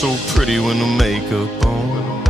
so pretty when the makeup on.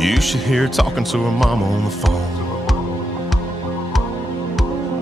You should hear her talking to her mama on the phone.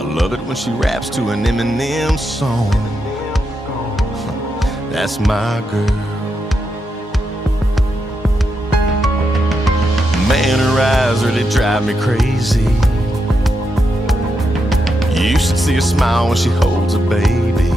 I love it when she raps to an Eminem song. That's my girl. Man, her eyes really drive me crazy. You should see her smile when she holds a baby.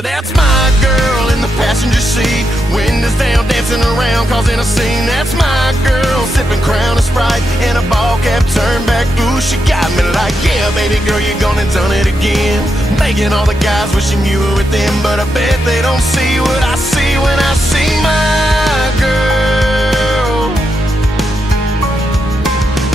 Yeah, that's my girl in the passenger seat. Windows down, dancing around, causing a scene. That's my girl, sipping Crown and Sprite in a ball cap, turned back. Ooh, she got me like, yeah, baby girl, you gone and done it again. Making all the guys wishing you were with them, but I bet they don't see what I see when I see my girl.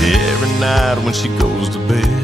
Every night when she goes to bed,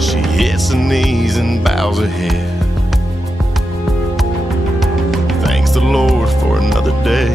she hits her knees and bows her head. Thanks the Lord for another day.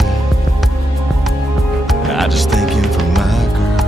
I just thank Him for my girl.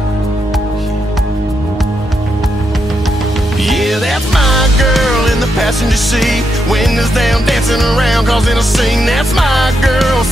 Yeah, that's my girl in the passenger seat. Windows down, dancing around, causing a scene. That's my girl,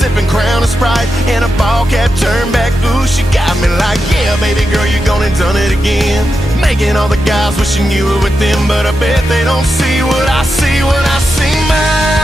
Making all the guys wishing you were with them, but I bet they don't see what I see when I see my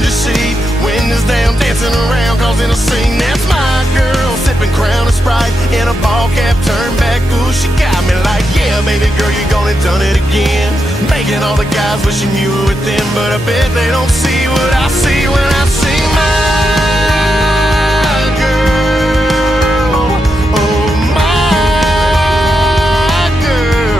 the passenger seat. Windows down, dancing around, causing a scene. That's my girl, sipping Crown and Sprite in a ball cap, turned back. Ooh, she got me like, yeah, baby girl, you gonna done it again. Making all the guys wishing you were with them, but I bet they don't see what I see when I see my